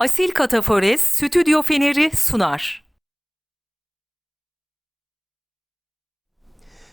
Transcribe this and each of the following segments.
Asil Katafores Stüdyo Feneri sunar.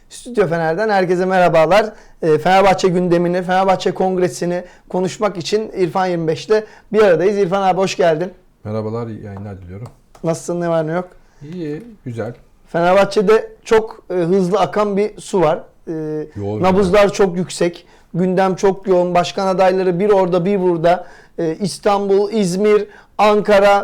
Stüdyo Fener'den herkese merhabalar. Ee, Fenerbahçe gündemini, Fenerbahçe kongresini konuşmak için İrfan 25'te bir aradayız. İrfan abi hoş geldin. Merhabalar, iyi yayınlar diliyorum. Nasılsın, ne var ne yok? İyi, güzel. Fenerbahçe'de çok e, hızlı akan bir su var. Ee, Yoğun nabızlar çok yüksek. Gündem çok yoğun. Başkan adayları bir orada bir burada. Ee, İstanbul, İzmir, Ankara,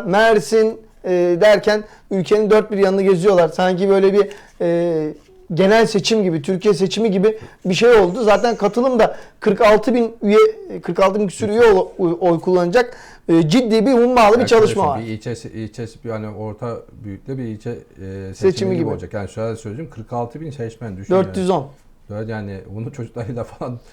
Mersin e, derken ülkenin dört bir yanını geziyorlar. Sanki böyle bir e, genel seçim gibi, Türkiye seçimi gibi bir şey oldu. Zaten katılım da 46 bin üye, 46 bin küsur üye oy, oy kullanacak. E, ciddi bir ummalı bir çalışma var. Bir ilçe, ilçesi bir hani orta büyüklüğü bir ilçe e, seçimi, Seçimi gibi. gibi. olacak. Yani şöyle söyleyeyim 46 bin seçmen düşün yani. 410. Yani. Yani bunu çocuklarıyla falan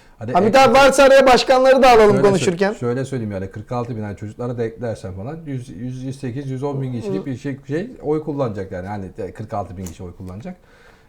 hani Hamit ek- abi varsa araya başkanları da alalım şöyle konuşurken. sö- şöyle söyleyeyim yani 46 bin yani çocuklara da eklersen falan 100, 100 108 110 bin kişilik bir şey, şey oy kullanacak yani hani de 46 bin kişi oy kullanacak.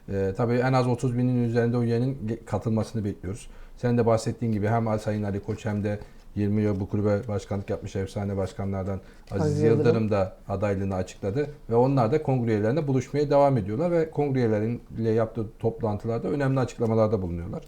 Ee, tabii en az 30 binin üzerinde üyenin katılmasını bekliyoruz. Senin de bahsettiğin gibi hem Sayın Ali Koç hem de 20 yıl bu kulübe başkanlık yapmış efsane başkanlardan Aziz, Aziz Yıldırım. Yıldırım da adaylığını açıkladı ve onlar da kongre üyelerine buluşmaya devam ediyorlar ve kongre üyeleriyle yaptığı toplantılarda önemli açıklamalarda bulunuyorlar.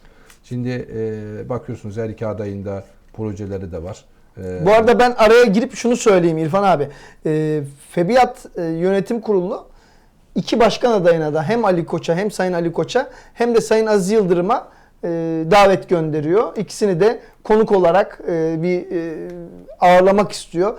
Şimdi e, bakıyorsunuz her iki adayında projeleri de var. E, Bu arada ben araya girip şunu söyleyeyim İrfan abi. E, Febiyat e, Yönetim Kurulu iki başkan adayına da hem Ali Koç'a hem Sayın Ali Koç'a hem de Sayın Aziz Yıldırım'a e, davet gönderiyor. İkisini de konuk olarak e, bir e, ağırlamak istiyor.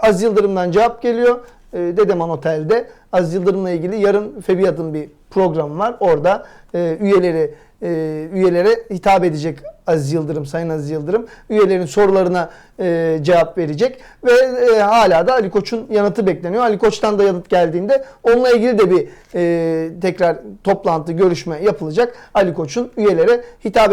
Aziz Yıldırım'dan cevap geliyor. Dedeman Otel'de Aziz Yıldırım'la ilgili yarın Febiyat'ın bir programı var. Orada e, üyeleri e, üyelere hitap edecek Aziz Yıldırım, Sayın Aziz Yıldırım. Üyelerin sorularına e, cevap verecek ve e, hala da Ali Koç'un yanıtı bekleniyor. Ali Koç'tan da yanıt geldiğinde onunla ilgili de bir e, tekrar toplantı, görüşme yapılacak. Ali Koç'un üyelere hitap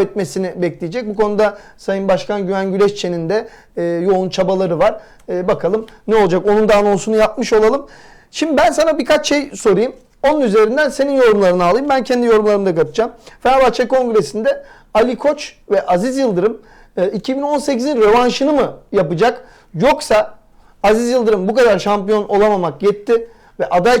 etmesini bekleyecek. Bu konuda Sayın Başkan Güven Güleşçe'nin de e, yoğun çabaları var. E, bakalım ne olacak? Onun da anonsunu yapmış olalım. Şimdi ben sana birkaç şey sorayım. Onun üzerinden senin yorumlarını alayım. Ben kendi yorumlarımı da katacağım. Fenerbahçe Kongresi'nde Ali Koç ve Aziz Yıldırım e, 2018'in rövanşını mı yapacak? Yoksa Aziz Yıldırım bu kadar şampiyon olamamak yetti ve aday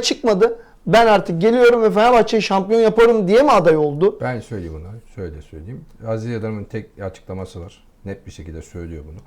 çıkmadı. Ben artık geliyorum ve Fenerbahçe'yi şampiyon yaparım diye mi aday oldu? Ben söyleyeyim bunu. Şöyle söyleyeyim. Aziz Yıldırım'ın tek açıklaması var. Net bir şekilde söylüyor bunu.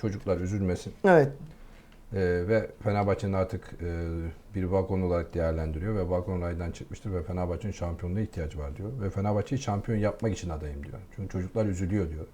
Çocuklar üzülmesin. Evet. Ee, ve Fenerbahçe'nin artık e, bir vagon olarak değerlendiriyor ve vagon raydan çıkmıştır ve Fenerbahçe'nin şampiyonluğa ihtiyacı var diyor. Ve Fenerbahçe'yi şampiyon yapmak için adayım diyor. Çünkü çocuklar üzülüyor diyor.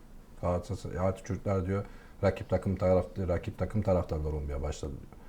Galatasaray, çocuklar diyor rakip takım taraflı rakip takım taraftarlar olmaya başladı diyor.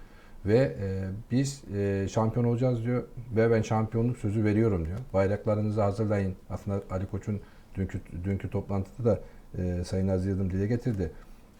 Ve e, biz e, şampiyon olacağız diyor ve ben şampiyonluk sözü veriyorum diyor. Bayraklarınızı hazırlayın. Aslında Ali Koç'un dünkü dünkü toplantıda da e, Sayın Aziz Yıldırım dile getirdi.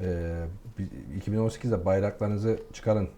E, bi- 2018'de bayraklarınızı çıkarın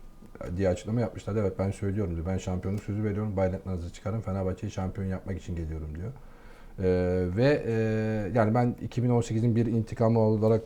diye açıklama yapmışlar. Evet ben söylüyorum diyor. Ben şampiyonluk sözü veriyorum. Bayraklarınızı çıkarın. Fenerbahçe'yi şampiyon yapmak için geliyorum diyor. E, ve e, yani ben 2018'in bir intikamı olarak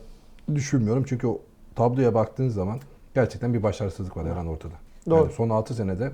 düşünmüyorum. Çünkü o tabloya baktığın zaman gerçekten bir başarısızlık var her an ortada. Doğru. Yani son 6 senede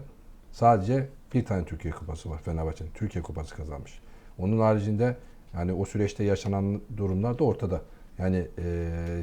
sadece bir tane Türkiye Kupası var Fenerbahçe'nin. Türkiye Kupası kazanmış. Onun haricinde yani o süreçte yaşanan durumlar da ortada. Yani e,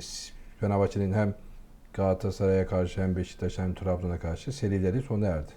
Fenerbahçe'nin hem Galatasaray'a karşı hem Beşiktaş'a hem Trabzon'a karşı serileri sona erdi.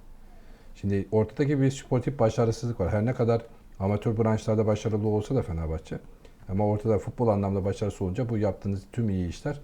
Şimdi ortadaki bir sportif başarısızlık var. Her ne kadar amatör branşlarda başarılı olsa da Fenerbahçe ama ortada futbol anlamda başarısı olunca bu yaptığınız tüm iyi işler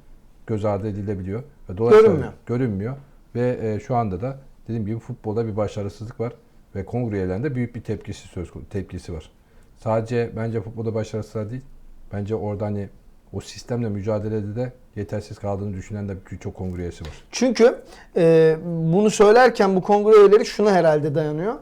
göz ardı edilebiliyor. Ve dolayısıyla Görünmüyor. Görünmüyor. Ve e, şu anda da dediğim gibi futbolda bir başarısızlık var ve kongre üyelerinde büyük bir tepkisi söz tepkisi var. Sadece bence futbolda başarısızlar değil. Bence orada hani o sistemle mücadelede de yetersiz kaldığını düşünen de birçok kongre üyesi var. Çünkü e, bunu söylerken bu kongre üyeleri şuna herhalde dayanıyor.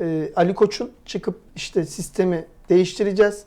E, Ali Koç'un çıkıp işte sistemi değiştireceğiz.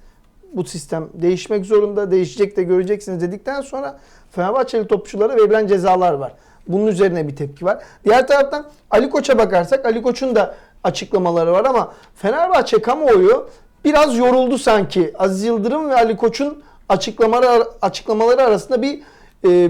Bu sistem değişmek zorunda, değişecek de göreceksiniz dedikten sonra Fenerbahçeli topçulara verilen cezalar var. Bunun üzerine bir tepki var. Diğer taraftan Ali Koç'a bakarsak Ali Koç'un da açıklamaları var ama Fenerbahçe kamuoyu biraz yoruldu sanki. Aziz Yıldırım ve Ali Koç'un açıklamaları açıklamaları arasında bir e,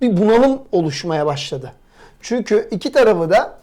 bir bunalım oluşmaya başladı. Çünkü iki tarafı da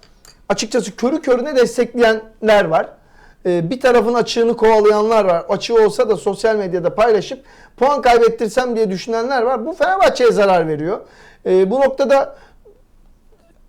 açıkçası körü körüne destekleyenler var. Ee, bir tarafın açığını kovalayanlar var. Açığı olsa da sosyal medyada paylaşıp puan kaybettirsem diye düşünenler var. Bu Fenerbahçe'ye zarar veriyor. Ee, bu noktada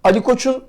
Ali Koç'un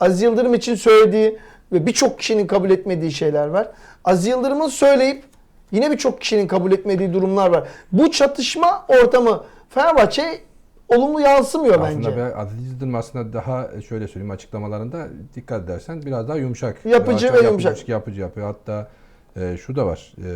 Aziz Yıldırım için söylediği ve birçok kişinin kabul etmediği şeyler var. Aziz Yıldırım'ın söyleyip yine birçok kişinin kabul etmediği durumlar var. Bu çatışma ortamı Fenerbahçe olumlu yansımıyor Aslında bence. ben Aziz Yıldırım aslında daha e, şöyle söyleyeyim açıklamalarında dikkat edersen biraz daha yumuşak. Yapıcı ve yumuşak. Yapıcı, yapıcı yapıyor. Hatta e, şu da var. E,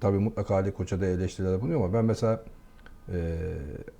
tabii mutlaka Ali Koç'a da eleştiriler bulunuyor ama ben mesela e,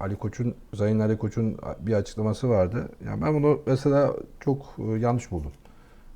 Ali Koç'un, Sayın Ali Koç'un bir açıklaması vardı. Yani ben bunu mesela çok e, yanlış buldum.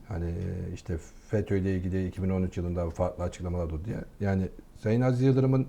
Hani e, işte FETÖ ile ilgili 2013 yılında farklı açıklamalar oldu diye. Yani Sayın Aziz Yıldırım'ın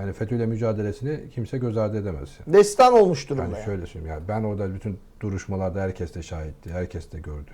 yani FETÖ ile mücadelesini kimse göz ardı edemez. Destan olmuş durumda. Yani yani. şöyle söyleyeyim yani ben orada bütün duruşmalarda herkes de şahitti, herkes de gördü.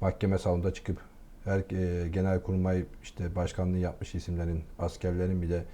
Mahkeme salonunda çıkıp her e, genel kurmay işte başkanlığı yapmış isimlerin, askerlerin bile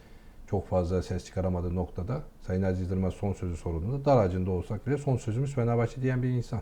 çok fazla ses çıkaramadığı noktada Sayın Aziz Yıldırım'a son sözü sorulduğunda dar ağacında olsak bile son sözümüz Fenerbahçe diyen bir insan.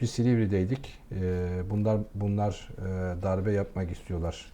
Biz Silivri'deydik. E, bunlar bunlar e, darbe yapmak istiyorlar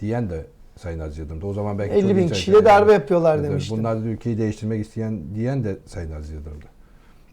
diyen de Sayın Aziz Yıldırım'da. O zaman belki 50 çok bin kişiyle darbe yapıyorlar Evet, demiştim. Bunlar da ülkeyi değiştirmek isteyen diyen de Sayın Aziz Yıldırım'dı.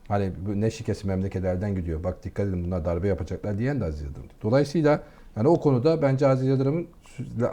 Hani bu ne şikesi memleket elden gidiyor. Bak dikkat edin bunlar darbe yapacaklar diyen de Aziz Yıldırım'dı. Dolayısıyla yani o konuda bence Aziz Yıldırım'ın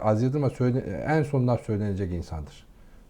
Aziz Yıldırım'a söyle, en son laf söylenecek insandır.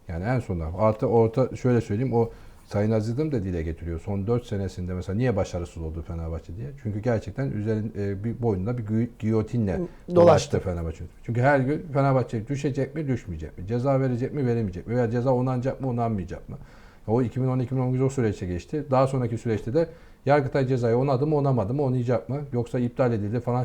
Yani en son laf. Artı orta şöyle söyleyeyim o Sayın Aziz Yıldırım da dile getiriyor. Son 4 senesinde mesela niye başarısız oldu Fenerbahçe diye. Çünkü gerçekten üzerin e, bir boynunda bir giyotinle Dolaştı. dolaştı Fenerbahçe. Çünkü her gün Fenerbahçe düşecek mi, düşmeyecek mi? Ceza verecek mi, veremeyecek mi? Veya ceza onanacak mı, onanmayacak mı? O 2010-2011 o süreçte geçti. Daha sonraki süreçte de Yargıtay cezayı onadı mı, onamadı mı, onayacak mı? Yoksa iptal edildi falan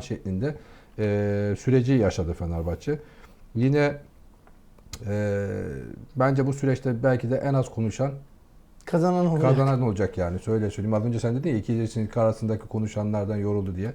şeklinde e, süreci yaşadı Fenerbahçe. Yine e, bence bu süreçte belki de en az konuşan Kazanan olacak. kazanan olacak yani. Söyle söyleyeyim. Az önce sen dedin ya ikilisinin arasındaki konuşanlardan yoruldu diye.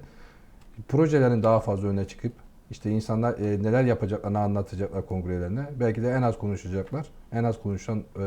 Projelerin daha fazla öne çıkıp işte insanlar e, neler yapacaklarını anlatacaklar kongrelerine. Belki de en az konuşacaklar. En az konuşan e,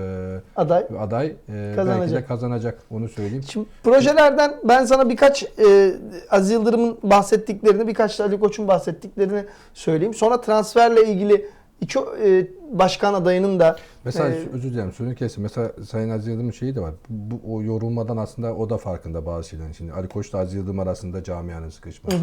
Aday. aday e, belki Kazanacak. de kazanacak. Onu söyleyeyim. Şimdi projelerden ben sana birkaç e, Aziz Yıldırım'ın bahsettiklerini, birkaç da Ali Koç'un bahsettiklerini söyleyeyim. Sonra transferle ilgili iki e, başkan adayının da Mesela e, özür dilerim sözünü kesin. Mesela Sayın Aziz Yıldırım'ın şeyi de var. Bu, bu- o yorulmadan aslında o da farkında bazı şeylerin. Şimdi Ali Koç'la Aziz Yıldırım arasında camianın sıkışması.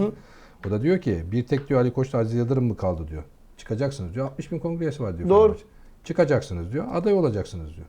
O da diyor ki bir tek diyor Ali Koç'la Aziz Yıldırım mı kaldı diyor. Çıkacaksınız diyor. 60 bin kongresi var diyor. Doğru. Fenerbahçe. Çıkacaksınız diyor. Aday olacaksınız diyor.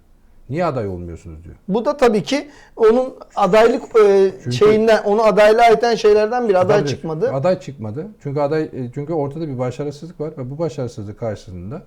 Niye aday olmuyorsunuz diyor. bu da tabii ki onun adaylık e, Çünkü- şeyinden, onu adaylığa iten şeylerden bir aday çıkmadı. Aday çıkmadı. Çünkü aday e, çünkü ortada bir başarısızlık var ve bu başarısızlık karşısında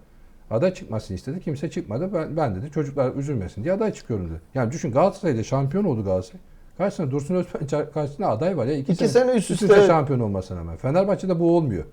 aday çıkmasını istedi. Kimse çıkmadı. Ben, ben dedi çocuklar üzülmesin diye aday çıkıyorum dedi. Yani düşün Galatasaray'da şampiyon oldu Galatasaray. Karşısında Dursun Özbek karşısında aday var ya. iki, İki sene üst üste, evet. şampiyon olmasına rağmen. Fenerbahçe'de bu olmuyor.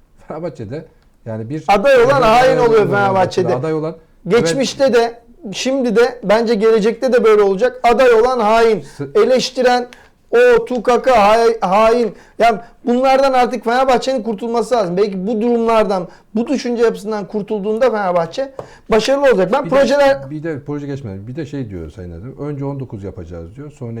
Fenerbahçe'de yani bir Aday olan hain oluyor Fenerbahçe'de. Aday olan Geçmişte de şimdi de bence gelecekte de böyle olacak. Aday olan hain, eleştiren o tukaka hain. Yani bunlardan artık Fenerbahçe'nin kurtulması lazım. Belki bu durumlardan, bu düşünce yapısından kurtulduğunda Fenerbahçe başarılı olacak. Ben Bir projeler de, bir de proje geçmedi. Bir de şey diyor Sayın Adım. Önce 19 yapacağız diyor. Sonra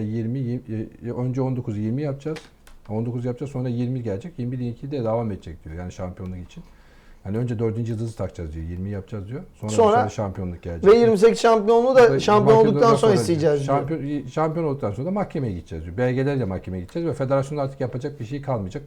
20, 20 e, önce 19 20 yapacağız. 19 yapacağız sonra 20 gelecek. 21 22 de devam edecek diyor. Yani şampiyonluk için. Yani önce 4. yıldızı takacağız diyor. 20 yapacağız diyor. Sonra, Sonra- şampiyonluk gelecek. ve 28 şampiyonluğu da şampiyon olduktan sonra isteyeceğiz diyor. Şampiyon, şampiyon olduktan sonra da mahkemeye gideceğiz diyor. Belgelerle mahkemeye gideceğiz ve federasyonda artık yapacak bir şey kalmayacak.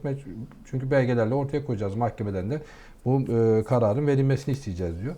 Çünkü belgelerle ortaya koyacağız mahkemeden de bu e, kararın verilmesini isteyeceğiz diyor.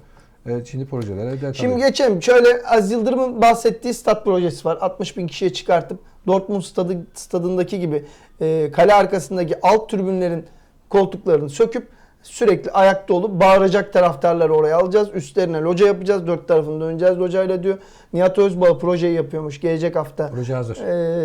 Evet, şimdi projelere de Şimdi tabii- geçelim. Şöyle Aziz Yıldırım'ın bahsettiği stat projesi var. 60 bin kişiye çıkartıp Dortmund stadı, stadındaki gibi e, kale arkasındaki alt tribünlerin koltuklarını söküp sürekli ayakta olup bağıracak taraftarları oraya alacağız. Üstlerine loca yapacağız. Dört tarafını döneceğiz locayla diyor. Nihat Özbağ projeyi yapıyormuş. Gelecek hafta Proje hazır.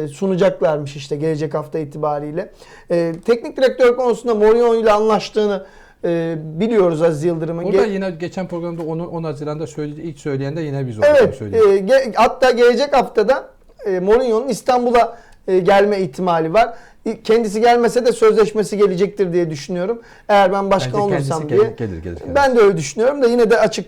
e, sunacaklarmış işte gelecek hafta itibariyle. E, teknik direktör konusunda Mourinho ile anlaştığını e, biliyoruz Aziz Yıldırım'ın. Burada Ge- yine geçen programda 10, 10 Haziran'da söyledi, ilk söyleyen de yine biz olduğunu Evet. e, ge- hatta gelecek haftada e, Mourinho'nun İstanbul'a e, gelme ihtimali var. Kendisi gelmese de sözleşmesi gelecektir diye düşünüyorum. Eğer ben başkan Bence olursam diye. gelir, gelir, gelir, gelir. Ben de öyle düşünüyorum da yine de açık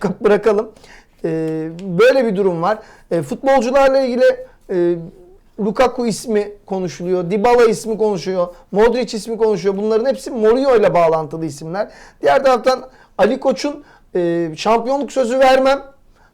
kapı bırakalım. E, böyle bir durum var. E, futbolcularla ilgili e, Lukaku ismi konuşuluyor. Dybala ismi konuşuyor. Modric ismi konuşuyor. Bunların hepsi Mourinho ile bağlantılı isimler. Diğer taraftan Ali Koç'un e, şampiyonluk sözü vermem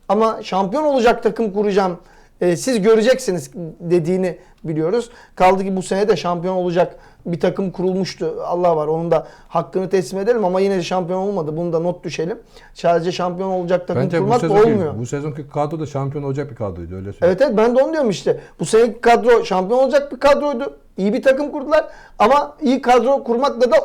ama şampiyon olacak takım kuracağım e, siz göreceksiniz dediğini biliyoruz. Kaldı ki bu sene de şampiyon olacak bir takım kurulmuştu. Allah var onun da hakkını teslim edelim ama yine de şampiyon olmadı. Bunu da not düşelim. Sadece şampiyon olacak takım Bence bu kurmak da sezonki, olmuyor. bu sezonki kadro da şampiyon olacak bir kadroydu öyle söyleyeyim. Evet evet ben de onu diyorum işte. Bu seneki kadro şampiyon olacak bir kadroydu. İyi bir takım kurdular ama iyi kadro kurmakla da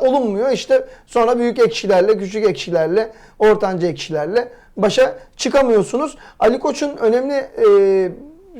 olunmuyor. İşte sonra büyük ekşilerle, küçük ekşilerle, ortanca ekşilerle başa çıkamıyorsunuz. Ali Koç'un önemli e,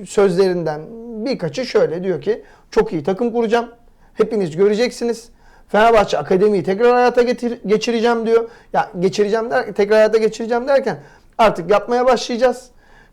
sözlerinden birkaçı şöyle diyor ki çok iyi takım kuracağım. Hepiniz göreceksiniz. Fenerbahçe Akademi'yi tekrar hayata getir, geçireceğim diyor. Ya geçireceğim der, tekrar hayata geçireceğim derken artık yapmaya başlayacağız.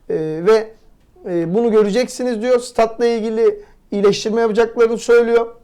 E, ve e, bunu göreceksiniz diyor. Statla ilgili iyileştirme yapacaklarını söylüyor.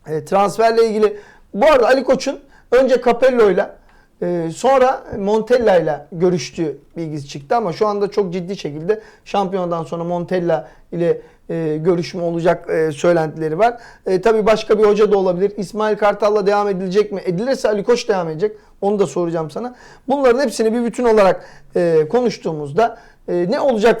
E, transferle ilgili. Bu arada Ali Koç'un önce Capello'yla e, sonra Montella ile görüştüğü bilgisi çıktı ama şu anda çok ciddi şekilde şampiyonadan sonra Montella ile e, görüşme olacak e, söylentileri var. E, tabii başka bir hoca da olabilir. İsmail Kartal'la devam edilecek mi? Edilirse Ali Koç devam edecek. Onu da soracağım sana. Bunların hepsini bir bütün olarak e, konuştuğumuzda e, ne olacak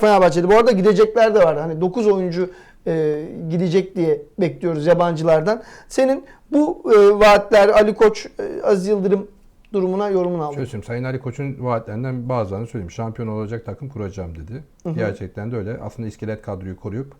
Fenerbahçe'de? Bu arada gidecekler de var. Hani 9 oyuncu e, gidecek diye bekliyoruz yabancılardan. Senin bu e, vaatler Ali Koç, e, Aziz Yıldırım durumuna yorumunu aldım. Şöyle Sayın Ali Koç'un vaatlerinden bazılarını söyleyeyim. Şampiyon olacak takım kuracağım dedi. Gerçekten de öyle. Aslında iskelet kadroyu koruyup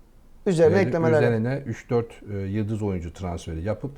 Üzerine e, eklemeler. üzerine 3-4 e, yıldız oyuncu transferi yapıp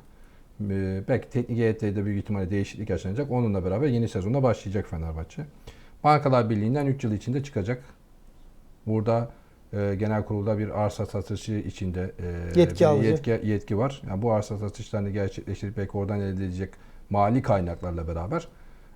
e, belki teknik heyette de büyük ihtimalle değişiklik yaşanacak. Onunla beraber yeni sezonda başlayacak Fenerbahçe. Bankalar Birliği'nden 3 yıl içinde çıkacak. Burada e, genel kurulda bir arsa satışı içinde e, Yetki yetki, yetki var. Yani bu arsa satışlarını gerçekleştirip belki oradan elde edilecek mali kaynaklarla beraber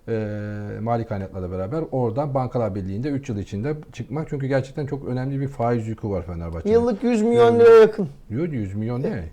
e, mali kaynaklarla beraber oradan Bankalar Birliği'nde 3 yıl içinde çıkmak. Çünkü gerçekten çok önemli bir faiz yükü var Fenerbahçe'nin. Yıllık 100 milyon liraya yakın. Yok 100 milyon ne?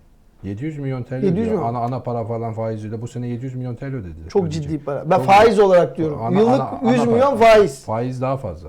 700 milyon TL 700 ödüyor. mi? Ana, ana para falan faiziyle bu sene 700 milyon TL ödedi. Çok Ödeyecek. ciddi para. Ben Çok faiz olarak diyorum. Ana- Yıllık ana- ana 100 para. milyon faiz. Faiz daha fazla.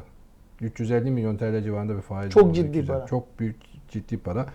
350 milyon TL civarında bir faiz. Çok ciddi güzel. para. Çok büyük ciddi para.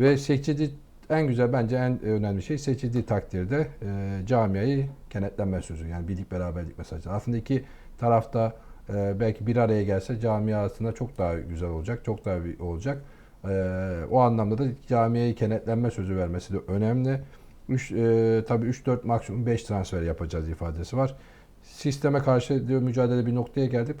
Ve seçildiği en güzel bence en önemli şey seçildiği takdirde e, camiayı kenetlenme sözü. Yani birlik beraberlik mesajı. Aslında iki tarafta e, belki bir araya gelse camia aslında çok daha güzel olacak. Çok daha bir olacak. E, o anlamda da camiayı kenetlenme sözü vermesi de önemli. Üç, e, tabii 3-4 maksimum 5 transfer yapacağız ifadesi var. Sisteme karşı diyor mücadele bir noktaya geldik.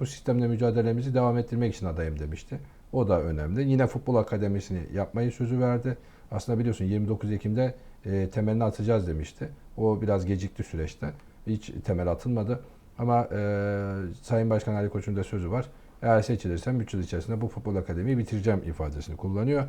Bu sistemle mücadelemizi devam ettirmek için adayım demişti. O da önemli. Yine futbol akademisini yapmayı sözü verdi. Aslında biliyorsun 29 Ekim'de e, temelini atacağız demişti. O biraz gecikti süreçte. Hiç temel atılmadı. Ama e, Sayın Başkan Ali Koç'un da sözü var. Eğer seçilirsem 3 yıl içerisinde bu futbol akademiyi bitireceğim ifadesini kullanıyor.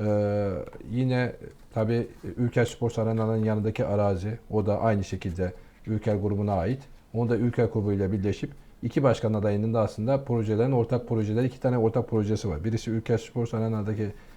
E, yine tabii Ülker Spor Arena'nın yanındaki arazi o da aynı şekilde Ülker grubuna ait. Onu da Ülker grubuyla birleşip iki başkan adayının da aslında projelerin ortak projeleri iki tane ortak projesi var. Birisi Ülker Spor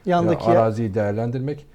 Yandaki e, araziyi değerlendirmek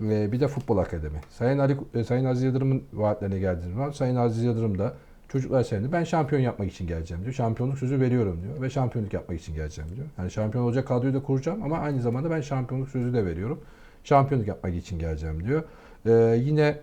ve bir de futbol akademi. Sayın Ali e, Sayın Aziz Yıldırım'ın vaatlerine geldiğiniz zaman Sayın Aziz Yıldırım da çocuklar sevindi. Ben şampiyon yapmak için geleceğim diyor. Şampiyonluk sözü veriyorum diyor ve şampiyonluk yapmak için geleceğim diyor. Yani şampiyon olacak kadroyu da kuracağım ama aynı zamanda ben şampiyonluk sözü de veriyorum. Şampiyonluk yapmak için geleceğim diyor. Ee, yine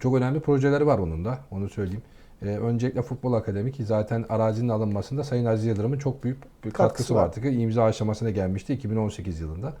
çok önemli projeleri var onun da. Onu söyleyeyim. Ee, öncelikle Futbol Akademi ki zaten arazinin alınmasında Sayın Aziz Yıldırım'ın çok büyük bir katkısı, Katkısı var. vardı. imza aşamasına gelmişti 2018 yılında.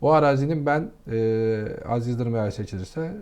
O arazinin ben e, Aziz Yıldırım eğer seçilirse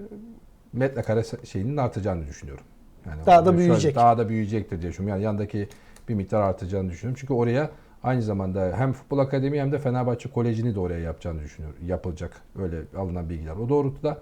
metrekare şeyinin artacağını düşünüyorum. Yani Daha da şöyle büyüyecek. Daha da büyüyecektir diye düşünüyorum. Yani yandaki bir miktar artacağını düşünüyorum. Çünkü oraya aynı zamanda hem Futbol Akademi hem de Fenerbahçe Koleji'ni de oraya yapacağını düşünüyorum. Yapılacak. Öyle alınan bilgiler. O doğrultuda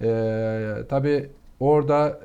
ee, tabii orada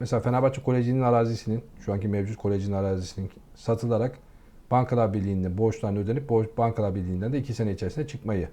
mesela Fenerbahçe Koleji'nin arazisinin, şu anki mevcut kolejinin arazisinin satılarak Bankalar Birliği'nin borçlarını ödenip borç, Bankalar Birliği'nden de iki sene içerisinde çıkmayı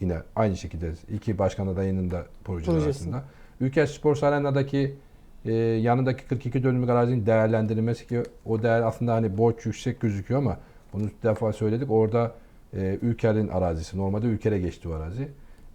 yine aynı şekilde iki başkan adayının da projeler arasında. Ülker Spor Arena'daki e, yanındaki 42 dönümlük arazinin değerlendirilmesi ki o değer aslında hani borç yüksek gözüküyor ama bunu defa söyledik. Orada e, Ülker'in arazisi. Normalde Ülker'e geçti o arazi.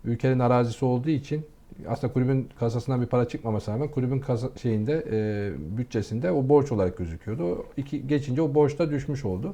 Ülker'in arazisi olduğu için aslında kulübün kasasından bir para çıkmamasına rağmen kulübün kasa, şeyinde e, bütçesinde o borç olarak gözüküyordu. İki, geçince o borç da düşmüş oldu.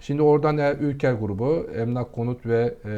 Şimdi oradan e, Ülker grubu, Emlak Konut ve e,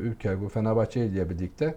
Ülker grubu Fenerbahçe ile birlikte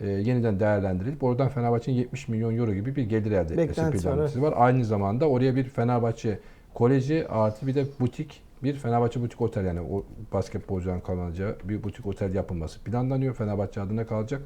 e, yeniden değerlendirilip oradan Fenerbahçe'nin 70 milyon euro gibi bir gelir elde etmesi planlaması var. Aynı zamanda oraya bir Fenerbahçe Koleji artı bir de butik bir Fenerbahçe butik otel yani o basketbolcuların kalacağı bir butik otel yapılması planlanıyor. Fenerbahçe adına kalacak.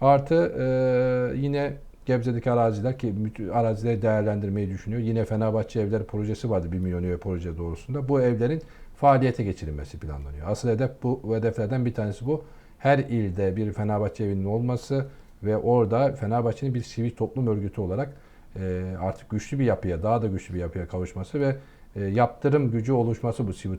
Artı e, yine Gebze'deki araziler ki arazileri değerlendirmeyi düşünüyor. Yine Fenerbahçe evleri projesi vardı 1 milyon euro proje doğrusunda. Bu evlerin faaliyete geçirilmesi planlanıyor. Asıl hedef bu hedeflerden bir tanesi bu. Her ilde bir Fenerbahçe evinin olması ve orada Fenerbahçe'nin bir sivil toplum örgütü olarak e, artık güçlü bir yapıya, daha da güçlü bir yapıya kavuşması ve e, yaptırım gücü oluşması bu sivil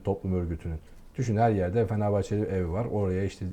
toplum örgütünün. Düşün her yerde Fenerbahçe evi var. Oraya işte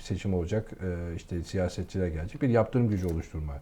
seçim olacak, e, işte siyasetçiler gelecek. Bir yaptırım gücü oluşturma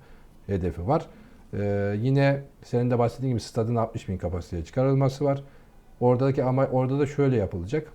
hedefi var. E, yine senin de bahsettiğin gibi stadın 60 bin kapasiteye çıkarılması var. Oradaki ama orada da şöyle yapılacak.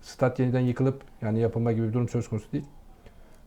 Stat yeniden yıkılıp yani yapılma gibi bir durum söz konusu değil.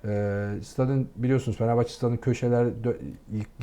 Ee, stadın biliyorsunuz Fenerbahçe stadın köşeler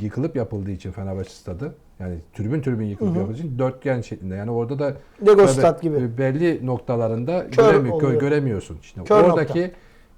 yıkılıp yapıldığı için Fenerbahçe stadı yani tribün tribün yıkılıp yapıldığı için dörtgen şeklinde. Yani orada da Lego tabii stat gibi. belli noktalarında Kör göremi- kö- oluyor. göremiyorsun. Şimdi Kör oradaki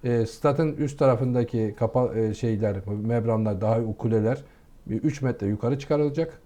e, stadın üst tarafındaki kapa e, şeyler, membranlar, daha kuleler 3 metre yukarı çıkarılacak.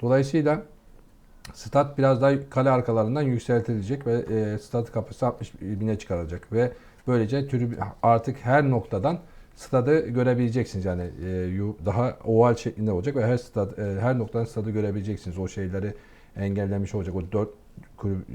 Dolayısıyla stat biraz daha kale arkalarından yükseltilecek ve e, stat kapısı 60 bine çıkarılacak ve böylece tribün artık her noktadan stadı görebileceksiniz yani e, daha oval şeklinde olacak ve her stad e, her noktadan stadı görebileceksiniz. O şeyleri engellemiş olacak. O dört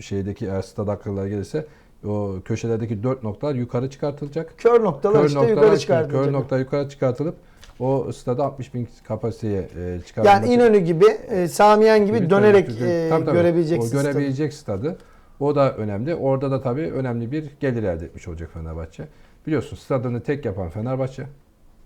şeydeki eğer stad akılları gelirse o köşelerdeki dört noktalar yukarı çıkartılacak. Kör noktalar işte yukarı kör çıkartılacak. nokta yukarı çıkartılıp o stada 60 bin kapasiteye e, çıkarılması. Yani İnönü gibi, e, Samiyen gibi Tabii, dönerek e, tabii, tabii. görebileceksin. O stadı. görebilecek stadı. O da önemli. Orada da tabii önemli bir gelir elde etmiş olacak Fenerbahçe. Biliyorsun stadını tek yapan Fenerbahçe.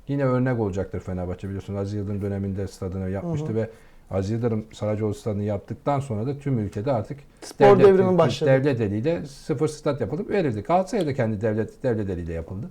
Yine örnek olacaktır Fenerbahçe biliyorsun. Aziz Yıldırım döneminde stadını yapmıştı Hı hı. ve Aziz Yıldırım Saracoğlu stadını yaptıktan sonra da tüm ülkede artık Spor devrimi başladı. devlet eliyle sıfır stat yapılıp verildi. Galatasaray'da kendi devlet devlet eliyle yapıldı.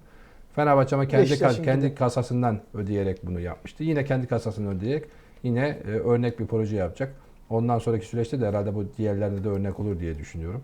Fenerbahçe ama kendi ka- kendi kasasından ödeyerek bunu yapmıştı. Yine kendi kasasından ödeyerek yine e, örnek bir proje yapacak. Ondan sonraki süreçte de herhalde bu diğerlerine de örnek olur diye düşünüyorum.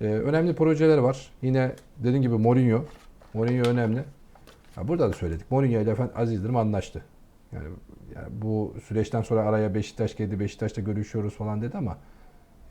E, önemli projeler var. Yine dediğim gibi Mourinho. Mourinho önemli. Ha, burada da söyledik. Mourinho ile Aziz Yıldırım anlaştı. Yani, yani bu süreçten sonra araya Beşiktaş girdi. Beşiktaş'ta görüşüyoruz falan dedi ama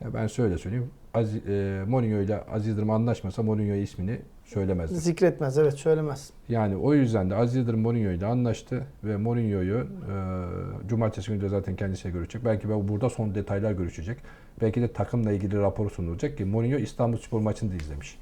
ya ben şöyle söyleyeyim. Aziz, e, Mourinho ile Aziz Yıldırım anlaşmasa Mourinho ismini söylemezdi. Zikretmez evet söylemez. Yani o yüzden de Aziz Yıldırım Mourinho ile anlaştı ve Mourinho'yu e, cumartesi günü de zaten kendisiyle görüşecek. Belki burada son detaylar görüşecek. Belki de takımla ilgili raporu sunulacak ki Mourinho İstanbul Spor maçını da izlemiş.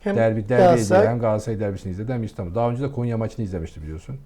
Hem Derbi, derbi Galatasaray, hem Galatasaray derbisini izledi hem İstanbul. Daha önce de Konya maçını izlemişti biliyorsun.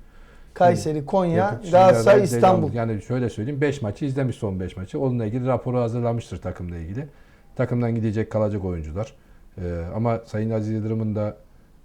Kayseri, Konya, Yapıp Galatasaray, İstanbul. Yani şöyle söyleyeyim 5 maçı izlemiş son 5 maçı. Onunla ilgili raporu hazırlamıştır takımla ilgili. Takımdan gidecek kalacak oyuncular. Ee, ama Sayın Aziz Yıldırım'ın da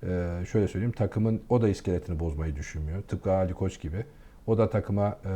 e, şöyle söyleyeyim takımın o da iskeletini bozmayı düşünmüyor. Tıpkı Ali Koç gibi. O da takıma e,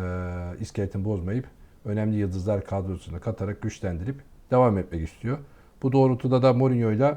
iskeletini bozmayıp önemli yıldızlar kadrosuna katarak güçlendirip devam etmek istiyor. Bu doğrultuda da Mourinho ile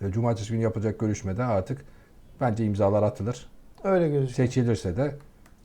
e, Cumartesi günü yapacak görüşmede artık bence imzalar atılır. Öyle gözüküyor. Seçilirse de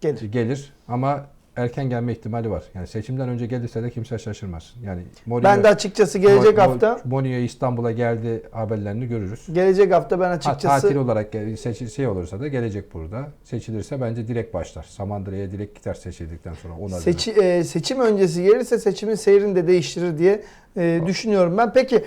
Gelir. gelir ama erken gelme ihtimali var. Yani seçimden önce gelirse de kimse şaşırmaz. Yani Mourinho, Ben de açıkçası gelecek Mo- hafta Mourinho İstanbul'a geldi haberlerini görürüz. gelecek hafta ben Ha, açıkçası tatil olarak seçil şey olursa da gelecek burada. Seçilirse bence direkt başlar. Samandıra'ya direkt gider seçildikten sonra. Ona seçi, e, seçim öncesi gelirse seçimin seyrini de değiştirir diye e, düşünüyorum ben. Peki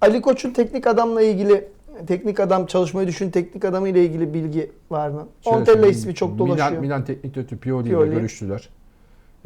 Ali Koç'un teknik adamla ilgili teknik adam çalışmayı düşün teknik adamı ile ilgili bilgi var mı? Montella ismi çok Milan, dolaşıyor. Milan Teknik Direktörü Pioli, Pioli. ile görüştüler.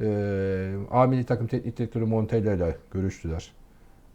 Ee, A milli takım teknik direktörü Montella ile görüştüler.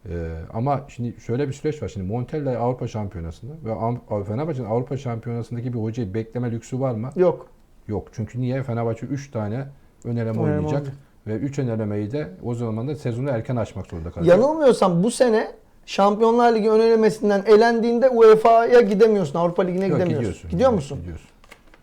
Ee, ama şimdi şöyle bir süreç var. Şimdi Montella Avrupa Şampiyonası'nda ve Fenerbahçe'nin Avrupa Şampiyonası'ndaki bir hocayı bekleme lüksü var mı? Yok. Yok. Çünkü niye? Fenerbahçe 3 tane ön eleme Önemli oynayacak. oldu. Ve 3 ön elemeyi de o zaman da sezonu erken açmak zorunda kalacak. Yanılmıyorsam bu sene Şampiyonlar Ligi ön elemesinden elendiğinde UEFA'ya gidemiyorsun. Avrupa Ligi'ne Yok, gidemiyorsun. gidiyorsun. Gidiyor musun? Gidiyorsun.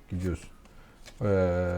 Gidiyorsun. Ee,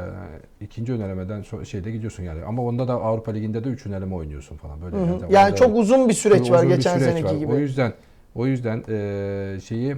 ikinci önelemeden şeyde gidiyorsun yani. Ama onda da Avrupa Ligi'nde de üç öneleme oynuyorsun falan. Böyle Hı hı. yani, Yani çok uzun bir süreç uzun var bir geçen süreç seneki var. gibi. O yüzden o yüzden eee, şeyi eee,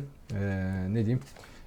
ne diyeyim?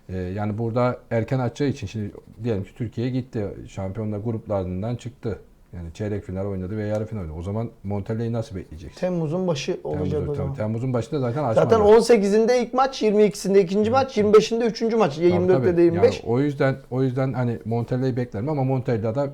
Eee, yani burada erken açacağı için şimdi diyelim ki Türkiye gitti. Şampiyonlar gruplarından çıktı. Yani çeyrek final oynadı ve yarı final oynadı. O zaman Montella'yı nasıl bekleyeceksin? Temmuz'un başı olacak Temmuz'un- o zaman. Temmuz'un başında zaten açman Zaten lazım. 18'inde ilk maç, 22'sinde ikinci maç, 25'inde üçüncü maç. Ya Tabii, 24'te tabii. de 25. Yani o yüzden o yüzden hani Montella'yı beklerim ama Montella da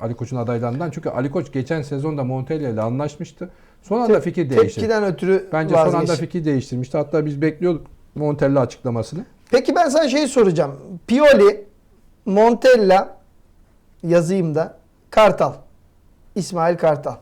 Ali Koç'un adaylarından. Çünkü Ali Koç geçen sezonda Montella ile anlaşmıştı. Son anda Te- fikir değiştirdi. Tepkiden ötürü Bence son anda vazgeç. fikir değiştirmişti. Hatta biz bekliyorduk Montella açıklamasını. Peki ben sana şeyi soracağım. Pioli, Montella yazayım da Kartal. İsmail Kartal.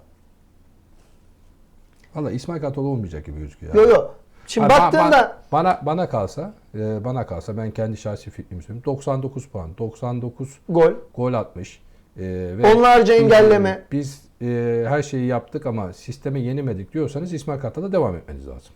Valla İsmail Kartal olmayacak gibi gözüküyor. Yo yo. Şimdi Ha, ba- baktığında ba- bana bana kalsa e, bana kalsa ben kendi şahsi fikrimi söyleyeyim. 99 puan, 99 gol. gol atmış. E, ve Onlarca engelleme. Biz e, her şeyi yaptık ama sisteme yenemedik diyorsanız İsmail Kartal'a devam etmeniz lazım.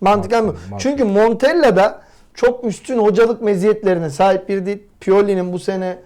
Mantıken mantıklı. Çünkü Montella da çok üstün hocalık meziyetlerine sahip bir değil. Pioli'nin bu sene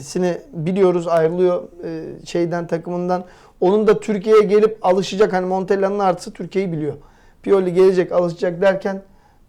sini biliyoruz ayrılıyor e, şeyden takımından. Onun da Türkiye'ye gelip alışacak. Hani Montella'nın artısı Türkiye'yi biliyor. Pioli gelecek alışacak derken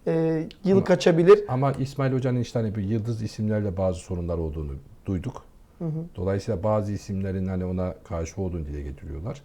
e, yıl Ama- kaçabilir. Ama İsmail Hoca'nın işte hani bir yıldız isimlerle bazı sorunlar olduğunu duyduk. Hı hı. Dolayısıyla bazı isimlerin hani ona karşı olduğunu dile getiriyorlar.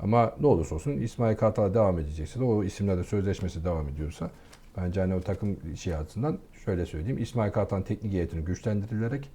Ama ne olursa olsun İsmail Kartal'a devam edecekse de o isimlerle sözleşmesi devam ediyorsa bence hani o takım şey açısından şöyle söyleyeyim. İsmail Kartal'ın teknik heyetini güçlendirilerek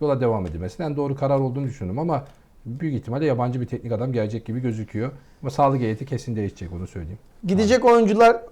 yola devam edilmesinin en doğru karar olduğunu düşünüyorum ama büyük ihtimalle yabancı bir teknik adam gelecek gibi gözüküyor. Ama sağlık heyeti kesin değişecek onu söyleyeyim. Gidecek oyuncular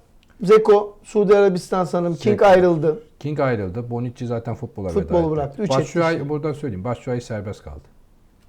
Zeko, Suudi Arabistan sanırım. King Zeko. ayrıldı. King ayrıldı. Bonucci zaten futbola Futbolu veda bıraktı. Üç etmiş. buradan söyleyeyim. Batshuayi serbest kaldı.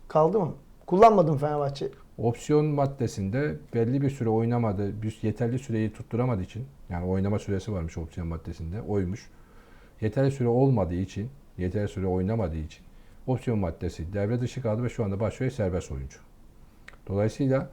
Kaldı mı? Kullanmadım Fenerbahçe. Opsiyon maddesinde belli bir süre oynamadı, bir yeterli süreyi tutturamadığı için, yani oynama süresi varmış opsiyon maddesinde, oymuş. Yeterli süre olmadığı için, yeterli süre oynamadığı için opsiyon maddesi devre dışı kaldı ve şu anda Başşuay serbest oyuncu. Dolayısıyla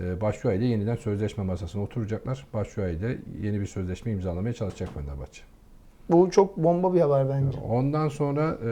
e, Başşuay ile yeniden sözleşme masasına oturacaklar. Başşuay ile yeni bir sözleşme imzalamaya çalışacak Fenerbahçe. Bu çok bomba bir haber bence. Ondan sonra e,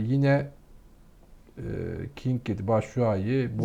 yine e,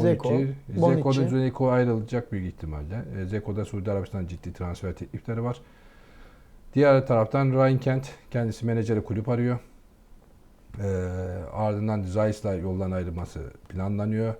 Zeko, Bonucci, Bonucci. Zeko'da Zeko ayrılacak büyük ihtimalle. E, Zeko'da Suudi Arabistan ciddi transfer teklifleri var. Diğer taraftan Ryan Kent kendisi menajeri kulüp arıyor. E, ardından Zayis'la yoldan ayrılması planlanıyor.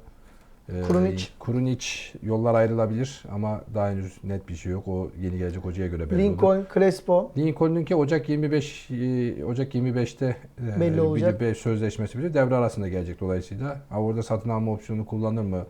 E, Krunic. Krunic yollar ayrılabilir ama daha henüz net bir şey yok. O yeni gelecek hocaya göre belli olur. Lincoln, Crespo. Lincoln'unki Ocak 25 e, Ocak 25'te e, Belli olacak. Bir, bir sözleşmesi bile devre arasında gelecek dolayısıyla. Ha, orada satın alma opsiyonu kullanır mı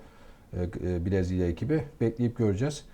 e, e, Brezilya ekibi bekleyip göreceğiz.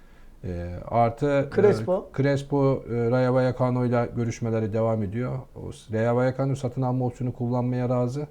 E, artı Crespo. E, Crespo e, Rayo Vallecano ile görüşmeleri devam ediyor. O, Rayo Vallecano satın alma opsiyonu kullanmaya razı.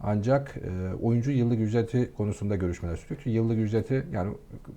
Ancak e, oyuncu yıllık ücreti konusunda görüşmeler sürüyor. ki Yıllık ücreti yani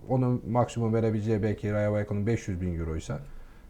onun maksimum verebileceği belki Rayo Vallecano'nun 500 bin euroysa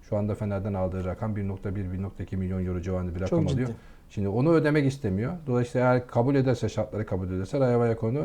şu anda Fener'den aldığı rakam 1.1-1.2 milyon euro civarında bir rakam Çok alıyor. ciddi. Şimdi onu ödemek istemiyor. Dolayısıyla eğer kabul ederse şartları kabul ederse Rayo Vallecano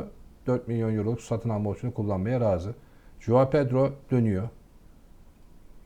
4 milyon euroluk satın alma opsiyonu kullanmaya razı. Joao Pedro dönüyor.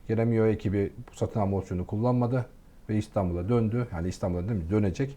Gremio ekibi bu satın alma opsiyonu kullanmadı ve İstanbul'a döndü. Yani İstanbul'a değil mi? Dönecek.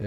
Ee,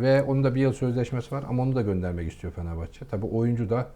ve onun da bir yıl sözleşmesi var ama onu da göndermek istiyor Fenerbahçe. Tabi oyuncu da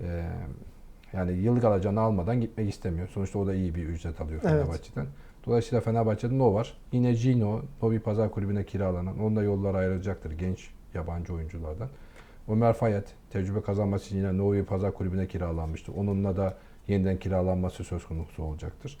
e, yani yıllık alacağını almadan gitmek istemiyor. Sonuçta o da iyi bir ücret alıyor Evet. Fenerbahçe'den. Dolayısıyla Fenerbahçe'de ne var? Yine Gino, Novi Pazar Kulübü'ne kiralanan. Onun da yollar ayrılacaktır genç yabancı oyunculardan. Ömer Fayet tecrübe kazanması için yine Novi Pazar Kulübü'ne kiralanmıştı. Onunla da yeniden kiralanması söz konusu olacaktır.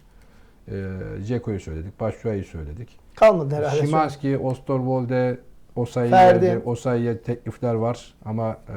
Ee, Ceko'yu söyledik, Başşuay'ı söyledik. Kalmadı herhalde. Şimanski, Osayi geldi. Osayi'ye teklifler var ama e,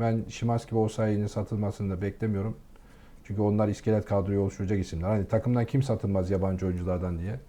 ben Şimanski ve Osayi'nin satılmasını da beklemiyorum. Çünkü onlar iskelet kadroyu oluşturacak isimler. Hani takımdan kim satılmaz yabancı oyunculardan diye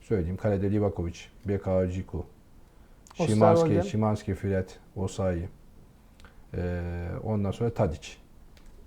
söyleyeyim. Kalede Livakovic, Beka Ciku, Şimanski. Şimanski, Fred, Osayi. E, ondan sonra Tadic.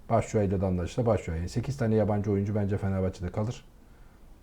Başşuay ile de anlaşırsa Başşuay. 8 tane yabancı oyuncu bence Fenerbahçe'de kalır.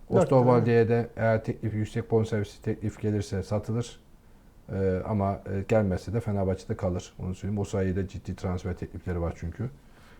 Osterwolde'ye de eğer teklif yüksek bonservisi teklif gelirse satılır. Ee, ama e, gelmezse de Fenerbahçe'de kalır. Onu söyleyeyim. O sayede ciddi transfer teklifleri var çünkü.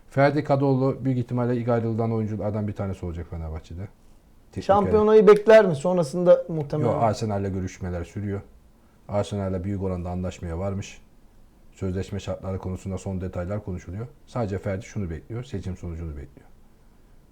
Ferdi Kadıoğlu büyük ihtimalle ilk ayrılan oyunculardan bir tanesi olacak Fenerbahçe'de. Teknik Şampiyonayı bekler mi? Sonrasında muhtemelen. Yok Arsenal'le görüşmeler sürüyor. Arsenal'le büyük oranda anlaşmaya varmış. Sözleşme şartları konusunda son detaylar konuşuluyor. Sadece Ferdi şunu bekliyor. Seçim sonucunu bekliyor.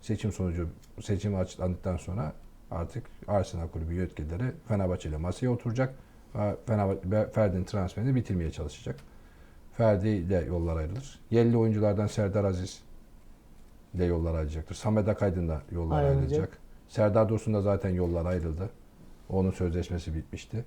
Seçim sonucu seçim açıklandıktan sonra artık Arsenal kulübü yetkilileri Fenerbahçe ile masaya oturacak. ve Fenerbahçe Ferdi'nin transferini bitirmeye çalışacak. Ferdi ile yollar ayrılır. Yerli oyunculardan Serdar Aziz ile yollar ayrılacaktır. Samet Akaydın da yollar Ayrılacak. ayrılacak. Serdar Dursun da zaten yollar ayrıldı. Onun sözleşmesi bitmişti.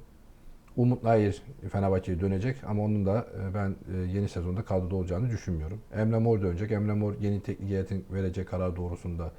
Umut Nayir Fenerbahçe'ye dönecek ama onun da e, ben e, yeni sezonda kadroda olacağını düşünmüyorum. Emre Mor dönecek. Emre Mor yeni teknik heyetin vereceği karar doğrusunda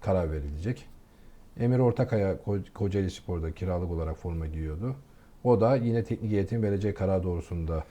karar verilecek. Emir Ortakaya Ko- Kocaeli Spor'da kiralık olarak forma giyiyordu. O da yine teknik heyetin vereceği karar doğrusunda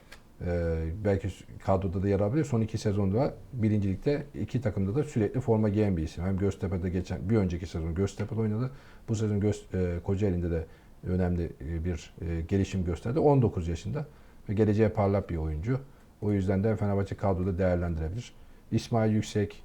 e, belki kadroda da yer alabilir. Son iki sezonda birincilikte iki takımda da sürekli forma giyen bir isim. Hem Göztepe'de geçen bir önceki sezon Göztepe'de oynadı. Bu sezon Göz, e, Kocaeli'nde de önemli e, bir e, gelişim gösterdi. 19 yaşında ve geleceğe parlak bir oyuncu. O yüzden de Fenerbahçe kadroda değerlendirebilir. İsmail Yüksek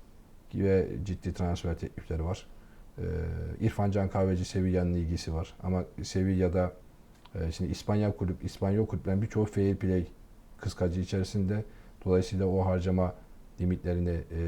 ve ciddi transfer teklifleri var. Ee, İrfan Can Kahveci Sevilla'nın ilgisi var. Ama Sevilla'da e, şimdi İspanyol kulüp, İspanyol kulüplerin birçoğu fair play kıskacı içerisinde. Dolayısıyla o harcama limitlerini e,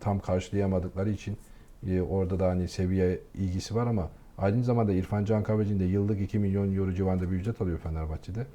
tam karşılayamadıkları için e, orada da hani seviye ilgisi var ama aynı zamanda İrfan Can Kahveci'nin de yıllık 2 milyon euro civarında bir ücret alıyor Fenerbahçe'de.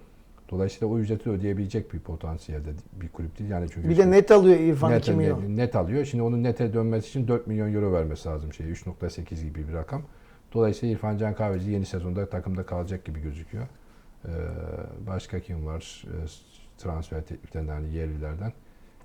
Dolayısıyla o ücreti ödeyebilecek bir potansiyelde bir kulüp değil. Yani çünkü Bir de net alıyor İrfan net, 2 milyon. net alıyor. Şimdi onun nete dönmesi için 4 milyon euro vermesi lazım şey 3.8 gibi bir rakam. Dolayısıyla İrfan Can Kahveci yeni sezonda takımda kalacak gibi gözüküyor. Ee, başka kim var? Ee, transfer tekliflerinden yerlilerden.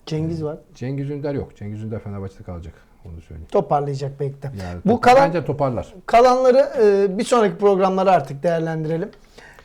Cengiz var. Cengiz Ünder yok. Cengiz Ünder Fenerbahçe'de kalacak. Onu söyleyeyim. Toparlayacak belki de. Yani Bu top- kalan- bence toparlar. Kalanları e, bir sonraki programlara artık değerlendirelim.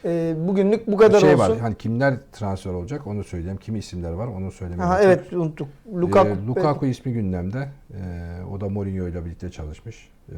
E, bugünlük bu kadar şey olsun. var. Hani kimler transfer olacak onu söyleyeyim. Kimi isimler var onu söylemeyi Aha, unuttuk. evet unuttuk. Lukaku. Ee, Lukaku ismi gündemde. Ee, o da Mourinho ile birlikte çalışmış. Ee,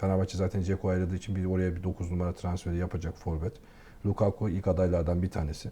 Fenerbahçe zaten Dzeko ayrıldığı için bir oraya bir 9 numara transferi yapacak forvet. Lukaku ilk adaylardan bir tanesi.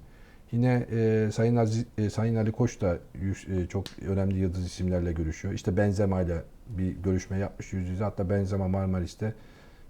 Yine e, Sayın, Aziz, e, Sayın Ali Koç da yüz- e, çok önemli yıldız isimlerle görüşüyor. İşte Benzema ile bir görüşme yapmış yüz yüze. Hatta Benzema Marmaris'te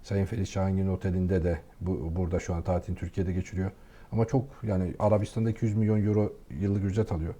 Sayın Feris Şahangin Oteli'nde de bu, burada şu an tatilini Türkiye'de geçiriyor. Ama çok yani Arabistan'da 200 milyon euro yıllık ücret alıyor.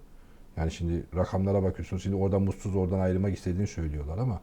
Yani şimdi rakamlara bakıyorsun. Şimdi oradan mutsuz oradan ayrılmak istediğini söylüyorlar ama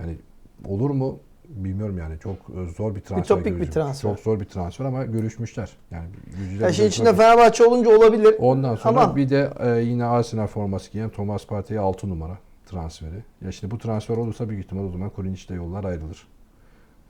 yani olur mu bilmiyorum yani. Çok e, zor bir transfer. Ütopik bir transfer. Çok zor bir transfer ama görüşmüşler. Yani yüz yüze Ya şey içinde. Fenerbahçe olunca olabilir. Ondan sonra Ama- bir de e, yine Arsenal forması giyen Thomas Partey'e 6 numara transferi. Ya şimdi bu transfer olursa büyük ihtimal o zaman Kurinic'te yollar ayrılır.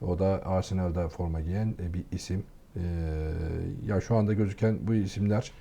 O da Arsenal'da forma giyen e, bir isim. E, ya şu anda gözüken bu isimler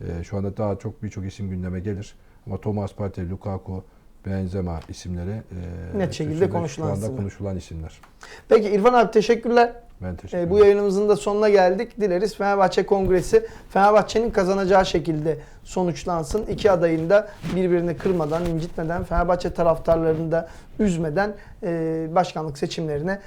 e, şu anda daha çok birçok isim gündeme gelir. Ama Thomas Partey, Lukaku, Benzema isimleri e, Net şekilde konuşulan isimler. konuşulan isimler. Peki İrfan abi teşekkürler. Ben teşekkür E, bu yayınımızın da sonuna geldik. Dileriz Fenerbahçe Kongresi Fenerbahçe'nin kazanacağı şekilde sonuçlansın. İki adayın da birbirini kırmadan, incitmeden, Fenerbahçe taraftarlarını da üzmeden e, başkanlık seçimlerine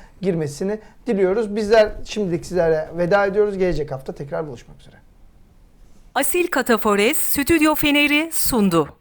girmesini diliyoruz. Bizler şimdilik sizlere veda ediyoruz. Gelecek hafta tekrar buluşmak üzere. Asil Katafores Stüdyo Feneri sundu.